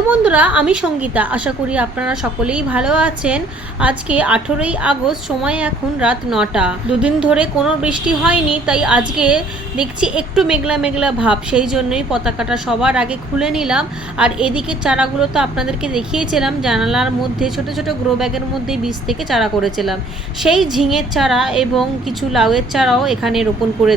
বন্ধুরা, আমি সঙ্গীতা। আশা করি আপনারা সকলেই ভালো আছেন। আজকে আঠেরোই আগস্ট, সময় এখন রাত নটা। দুদিন ধরে কোনো বৃষ্টি হয়নি, তাই আজকে দেখছি একটু মেঘলা মেঘলা ভাব। সেই জন্যই পতাকাটা সবার আগে খুলে নিলাম। আর এদিকে চারাগুলো তো আপনাদেরকে দেখিয়েছিলাম, জানালার মধ্যে, ছোট ছোট গ্রো ব্যাগের মধ্যে বীজ থেকে চারা করেছিলাম। সেই ঝিঙের চারা এবং কিছু লাউয়ের চারাও এখানে রোপণ করে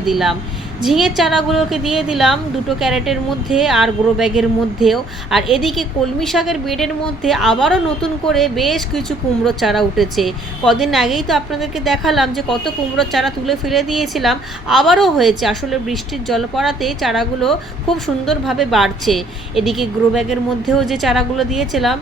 দিলাম। ঝিঙের চারাগুলোকে দিয়ে দিলাম দুটো ক্যারেটের মধ্যে আর গ্রো ব্যাগের মধ্যেও। আর এদিকে কলমি শাকের বেডের মধ্যে আবারও নতুন করে বেশ কিছু কুমড়োর চারা উঠেছে। কদিন আগেই তো আপনাদেরকে দেখালাম যে কত কুমড়োর চারা তুলে ফেলে দিয়েছিলাম, আবারও হয়েছে। আসলে বৃষ্টির জল পড়াতে চারাগুলো খুব সুন্দরভাবে বাড়ছে। এদিকে গ্রো ব্যাগের মধ্যেও যে চারাগুলো দিয়েছিলাম,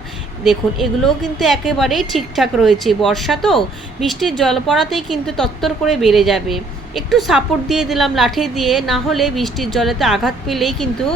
দেখুন, এগুলোও কিন্তু একেবারেই ঠিকঠাক রয়েছে। বর্ষা তো, বৃষ্টির জল পড়াতেই কিন্তু তত্তর করে বেড়ে যাবে। একটু সাপোর্ট দিয়ে দিলাম, লাঠি দিয়ে, না হলে বৃষ্টির জলেতে আঘাত পেলেই কিন্তু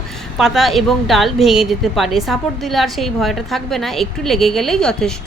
পাতা এবং ডাল ভেঙে যেতে পারে। সাপোর্ট দিলে আর সেই ভয়টা থাকবে না, একটু লেগে গেলেই যথেষ্ট।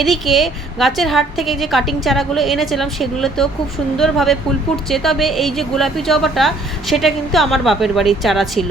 এদিকে গাছের হাট থেকে যে কাটিং চারাগুলো এনেছিলাম, সেগুলোতেও খুব সুন্দরভাবে ফুল ফুটছে। তবে এই যে গোলাপি জবাটা, সেটা কিন্তু আমার বাপের বাড়ির চারা ছিল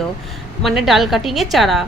মানে ডাল কাটিংয়ের চারা।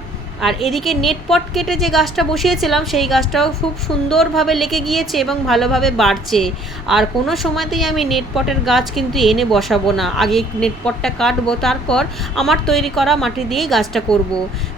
আর এদিকে নেট পট কেটে যে গাছটা বসিয়েছিলাম, সেই গাছটাও খুব সুন্দরভাবে লেগে গিয়েছে এবং ভালোভাবে বাড়ছে। আর কোনো সময়তেই আমি নেট পটের গাছ কিন্তু এনে বসাবো না। আগে নেট পটটা কাটবো, তারপর আমার তৈরি করা মাটি দিয়েই গাছটা করব।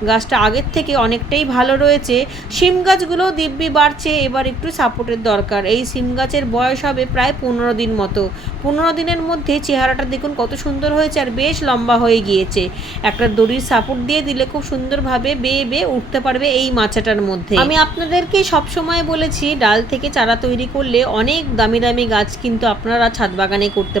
গাছটা আগের থেকে অনেকটাই ভালো রয়েছে। শিম গাছগুলোও দিব্যি বাড়ছে, এবার একটু সাপোর্টের দরকার। এই সিম গাছের বয়স হবে প্রায় পনেরো দিন মতো। পনেরো দিনের মধ্যে চেহারাটা দেখুন কত সুন্দর হয়েছে আর বেশ লম্বা হয়ে গিয়েছে। একটা দড়ির সাপোর্ট দিয়ে দিলে খুব সুন্দরভাবে বেয়ে বেয়ে উঠতে পারবে এই মাচাটার মধ্যে। আমি আপনাদেরকে সব সময় বলেছি, ডাল থেকে চারা তৈরি করলে অনেক দামি দামি গাছ কিন্তু আপনারা ছাদ বাগানে করতে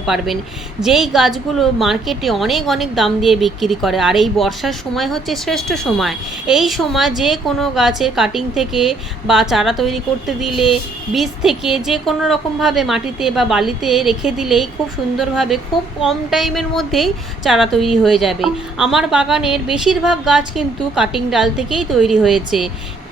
পারবেন। যেই গাছগুলো মার্কেটে অনেক অনেক দাম দিয়ে বিক্রি করে, আর এই বর্ষার সময় হচ্ছে শ্রেষ্ঠ সময়। এই সময় যে কোনো গাছের কাটিং থেকে বা চারা তৈরি করতে দিলে, বীজ থেকে যে কোনো রকমভাবে মাটিতে বা বালিতে রেখে দিলেই খুব সুন্দরভাবে খুব কম টাইমের মধ্যেই চারা তৈরি হয়ে যাবে। আমার বাগানের বেশিরভাগ গাছ কিন্তু কাটিং ডাল থেকেই তৈরি হয়েছে।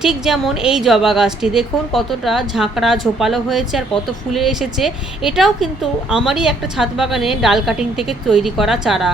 ঠিক যেমন এই জবা গাছটি। দেখুন কতটা ঝাঁকড়া ঝোপালো হয়েছে আর কত ফুলে এসেছে। এটাও কিন্তু আমারই একটা ছাদ বাগানে ডাল কাটিং থেকে তৈরি করা চারা।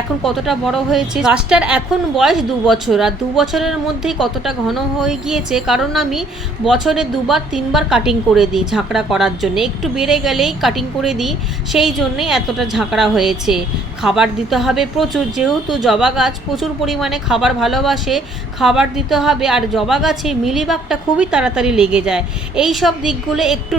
এখন কতটা বড় হয়েছে? গাছটার এখন বয়স দু বছর। আর দু বছরের মধ্যেই কতটা ঘন হয়ে গিয়েছে, কারণ আমি বছরে দুবার, তিনবার কাটিং করে দিই ঝাঁকড়া করার জন্য। একটু বেড়ে গেলেই কাটিং করে দিই, সেই জন্যেই এতটা ঝাঁকড়া হয়েছে। খাবার দিতে হবে প্রচুর, যেহেতু জবা গাছ প্রচুর পরিমাণে খাবার ভালোবাসে, খাবার দিতে হবে আর জবা গাছে মিলিবাগটা খুবই তাড়াতাড়ি লেগে যায়। এই সব দিকগুলো একটু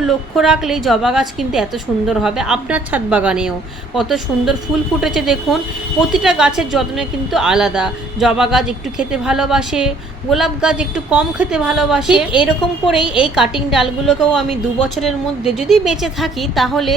লক্ষ্য রাখলেই জবা গাছ কিন্তু এত সুন্দর হবে। আপনার ছাদ বাগানেও কত সুন্দর ফুল ফুটেছে দেখুন। প্রতিটা গাছের যত্নে কিন্তু আলাদা। জবা গাছ একটু খেতে ভালোবাসে, গোলাপ গাছ একটু কম খেতে ভালোবাসে। এরকম করেই এই কাটিং ডালগুলোকেও আমি দু বছরের মধ্যে যদি বেঁচে থাকি, তাহলে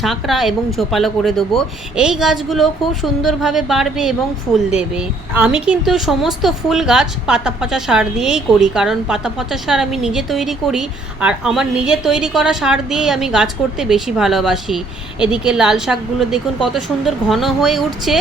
ঝাঁকড়া এবং ঝোপালো করে দেবো। এই গাছগুলো খুব সুন্দরভাবে বাড়বে এবং ফুল দেবে। আমি কিন্তু সমস্ত ফুল গাছ পাতা পচা সার দিয়েই করি, কারণ পাতা পচা সার আমি নিজে তৈরি করি, আর আমার নিজে তৈরি করা সার দিয়েই আমি গাছ করতে বেশি ভালোবাসি। এদিকে লাল শাকগুলো দেখুন কত সুন্দর ঘন হয়ে উঠছে।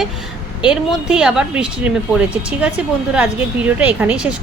এর মধ্যেই আবার বৃষ্টি নেমে পড়েছে। ঠিক আছে বন্ধুরা আজকের ভিডিওটা এখানেই শেষ